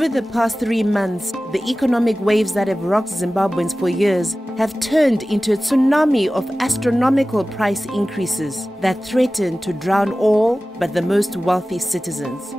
Over the past three months, the economic waves that have rocked Zimbabweans for years have turned into a tsunami of astronomical price increases that threaten to drown all but the most wealthy citizens.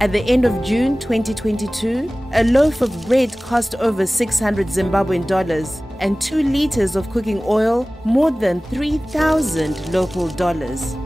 At the end of June 2022, a loaf of bread cost over 600 Zimbabwean dollars and 2 liters of cooking oil more than 3,000 local dollars.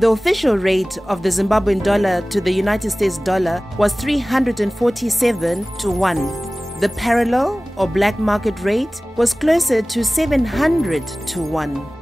The official rate of the Zimbabwean dollar to the United States dollar was 347 to 1. The parallel or black market rate was closer to 700 to 1.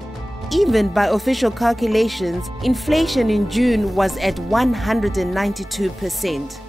Even by official calculations, inflation in June was at 192%.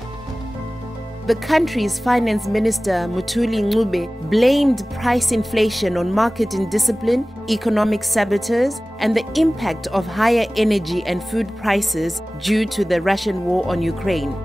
The country's finance minister, Mthuli Ncube, blamed price inflation on market indiscipline, economic saboteurs, and the impact of higher energy and food prices due to the Russian war on Ukraine.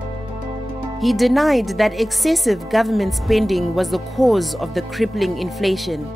He denied that excessive government spending was the cause of the crippling inflation.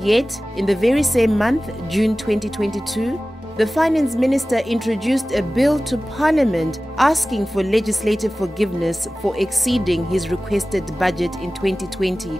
Yet, in the very same month, June 2022, the finance minister introduced a bill to parliament asking for legislative forgiveness for exceeding his requested budget in 2020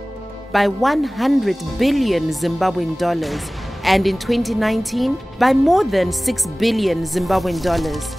by 100 billion Zimbabwean dollars and in 2019 by more than 6 billion Zimbabwean dollars.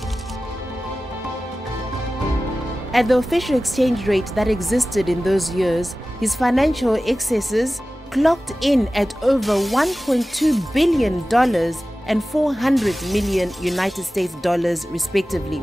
At the official exchange rate that existed in those years, his financial excesses clocked in at over 1.2 billion dollars and 400 million United States dollars respectively.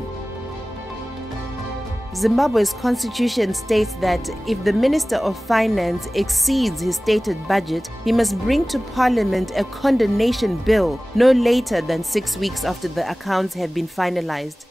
Zimbabwe's constitution states that if the Minister of Finance exceeds his stated budget, he must bring to Parliament a condonation bill no later than six weeks after the accounts have been finalized.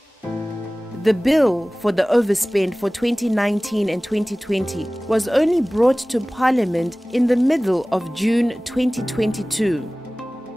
The bill for the overspend for 2019 and 2020 was only brought to Parliament in the middle of June 2022.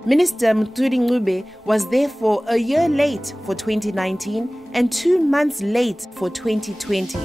Minister Mthuli Ncube was therefore a year late for 2019 and two months late for 2020.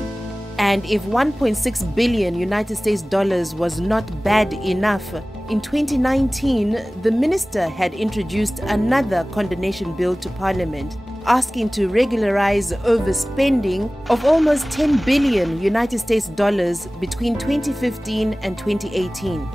And if 1.6 billion United States dollars was not bad enough, in 2019 the minister had introduced another condonation bill to parliament asking to regularize overspending of almost 10 billion United States dollars between 2015 and 2018.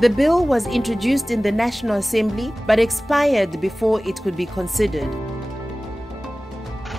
The bill was introduced in the National Assembly but expired before it could be considered.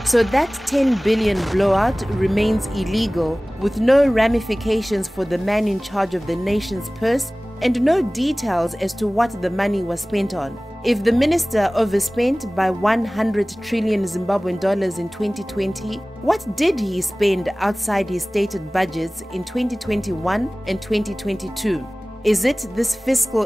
So that 10 billion blowout remains illegal with no ramifications for the man in charge of the nation's purse and no details as to what the money was spent on. If the minister overspent by 100 trillion Zimbabwean dollars in 2020, what did he spend outside his stated budgets in 2021 and 2022? Is it this fiscal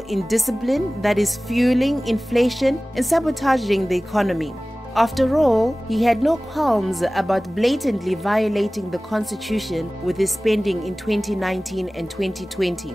indiscipline that is fueling inflation and sabotaging the economy? After all, he had no qualms about blatantly violating the constitution with his spending in 2019 and 2020.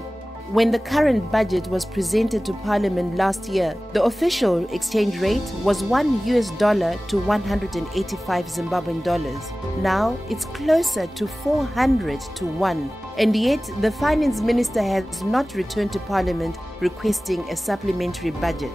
When the current budget was presented to Parliament last year, the official exchange rate was 1 US dollar to 185 Zimbabwean dollars. Now it's closer to 400 to 1 and yet the finance minister has not returned to parliament requesting a supplementary budget.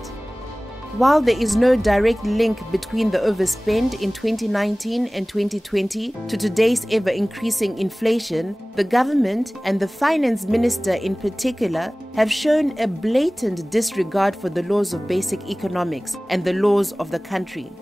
While there is no direct link between the overspend in 2019 and 2020 to today's ever increasing inflation, the government and the finance minister in particular have shown a blatant disregard for the laws of basic economics and the laws of the country.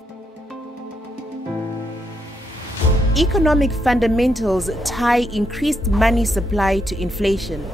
Economic fundamentals tie increased money supply to inflation.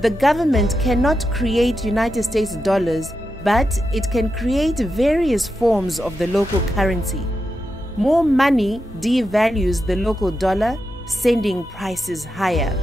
The government cannot create United States dollars, but it can create various forms of the local currency. More money devalues the local dollar, sending prices higher.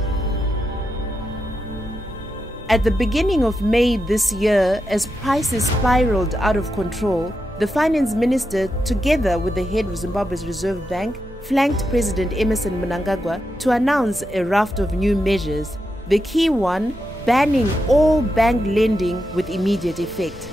At the beginning of May this year, as prices spiraled out of control, the finance minister, together with the head of Zimbabwe's Reserve Bank, flanked President Emmerson Mnangagwa to announce a raft of new measures, the key one banning all bank lending with immediate effect.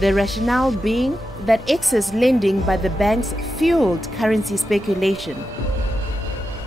The rationale being that excess lending by the banks fueled currency speculation.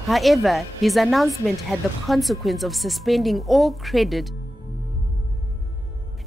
However, his announcement had the consequence of suspending all credit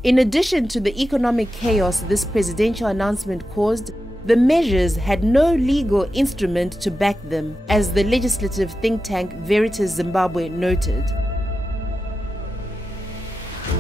In addition to the economic chaos this presidential announcement caused, the measures had no legal instrument to back them, as the legislative think tank Veritas Zimbabwe noted.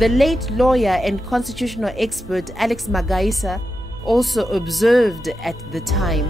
The late lawyer and constitutional expert Alex Magaisa also observed at the time.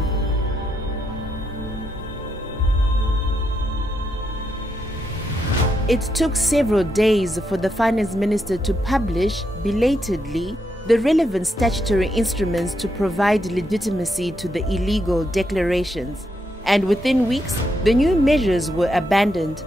It took several days for the finance minister to publish, belatedly, the relevant statutory instruments to provide legitimacy to the illegal declarations, and within weeks, the new measures were abandoned,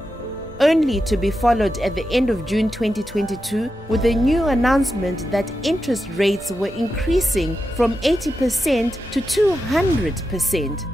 only to be followed at the end of June 2022 with a new announcement that interest rates were increasing from 80% to 200%.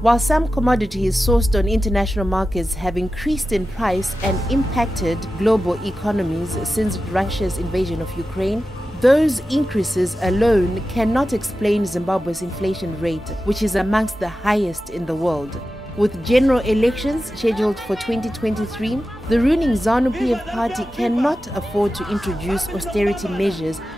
While some commodities sourced on international markets have increased in price and impacted global economies since Russia's invasion of Ukraine, those increases alone cannot explain Zimbabwe's inflation rate, which is amongst the highest in the world. With general elections scheduled for 2023, the ruling ZANU-PF party cannot afford to introduce austerity measures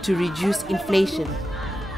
to reduce inflation.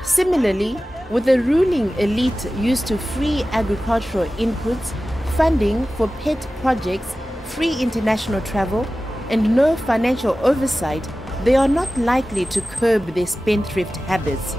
Similarly, with the ruling elite used to free agricultural inputs, funding for pet projects, free international travel, and no financial oversight, they are not likely to curb their spendthrift habits.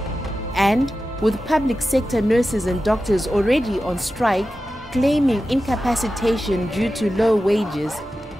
And with public sector nurses and doctors already on strike, claiming incapacitation due to low wages,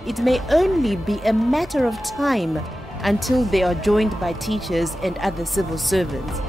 it may only be a matter of time until they are joined by teachers and other civil servants.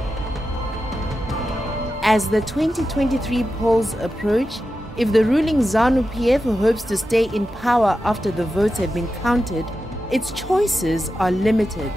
As the 2023 polls approach, if the ruling ZANU-PF hopes to stay in power after the votes have been counted, its choices are limited.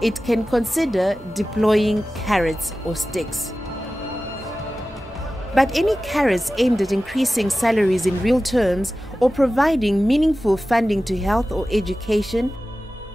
It can consider deploying carrots or sticks. But any carrots aimed at increasing salaries in real terms or providing meaningful funding to health or education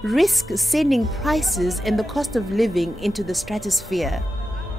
risk sending prices and the cost of living into the stratosphere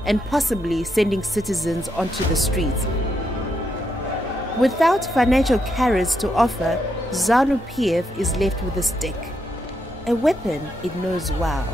and possibly sending citizens onto the streets. Without financial carrots to offer, ZANU PF is left with a stick a weapon it knows well.